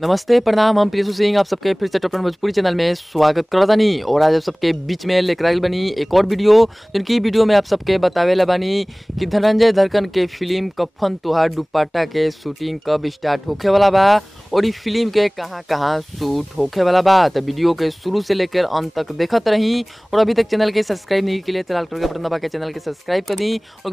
नमस्ते, प्रणाम। हम प्रियसु सिंह, आप सबके फिर से टॉपन भोजपुरी चैनल में स्वागत करता नहीं और आज आप सबके बीच में लेकर आइल बनी एक और वीडियो, जिनकी वीडियो में आप सबके बतावे बानी कि धनंजय धरकन के फ़िल्म कफन तुहार दुपट्टा के शूटिंग कब स्टार्ट होखे वाला बा, और ई फ़िल्म के कहाँ कहाँ शूट होखे वाला बा। तो वीडियो के शुरू से लेकर अंत तक देखत रही, और अभी तक चैनल के सब्सक्राइब नहीं के लिए तो लाल कलर के बटन दबा के चैनल के सब्सक्राइब कर दी, और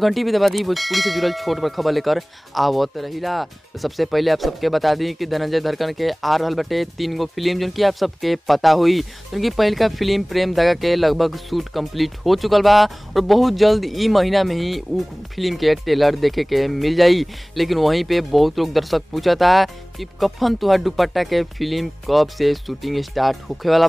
घंटी भी दबा दी भोजपुरी से जुड़ल छोट पर खबर लेकर आवत रहीला। तो सबसे पहले आप सबके बता दी कि धनंजय धरकन के आ रहल बटे। तीन गो फ़िल्म जोन की आप सबके पता हुई, जोन पहल का फ़िल्म प्रेम धागा के लगभग शूट कंप्लीट हो चुकल बा, और बहुत जल्द ई महीना में ही उ फ़िल्म के ट्रेलर देखे के मिल जाई। लेकिन वहीं पे बहुत लोग दर्शक पूछता कि कफन तुहार दुपट्टा के फ़िल्म कब से शूटिंग स्टार्ट होखे वाला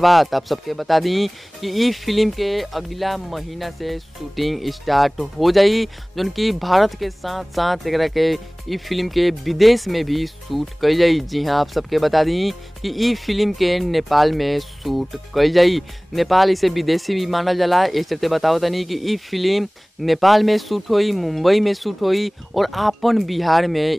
बा। तो आप सबके बता दी कि ई फ़िल्म के अगला महीना से शूटिंग स्टार्ट हो जाई, जोन की भारत के साथ साथ एकरा के ई फ़िल्म के विदेश में भी शूट कई जाई। जी हाँ आप सबके बता दी कि ई फ़िल्म के नेपाल में शूट कई जाई। नेपाल इसे विदेशी भी मानल जाला। इस चलते बताओ तनी कि ई फ़िल्म नेपाल में शूट होई, मुंबई में शूट होई और आपन बिहार में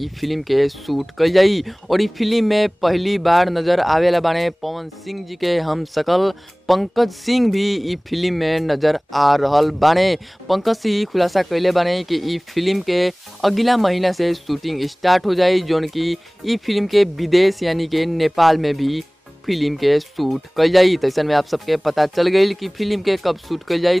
ई फ़िल्म के शूट कई जाई। और ई फ़िल्म में पहली बार नज़र आवेला बाने पवन सिंह जी के हम सकल पंकज सिंह भी ई फ़िल्म में नज़र आ रहल बाने। पंकज सिंह खुलासा कैले बाने कि ई फ़िल्म के अगला महीना से शूटिंग स्टार्ट हो जाई, जोन की ई फ़िल्म के विदेश यानी कि नेपाल में भी फ़िल्म के शूट कल जाई तैसन में आप सबके पता चल गई कि फ़िल्म के कब शूट कल जाई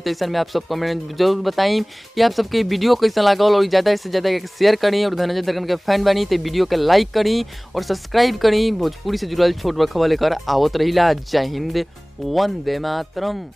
तैसन में आप सब कमेंट ज़रूर बताई कि आप सबके वीडियो कैसा लागल और ज़्यादा से ज़्यादा शेयर करी और धनंजय धरकन के फ़ैन बनी तो वीडियो के लाइक करी और सब्सक्राइब करी। भोजपुरी से जुड़ल छोट खबर लेकर आवत रही जय हिंद, वंदे मातरम।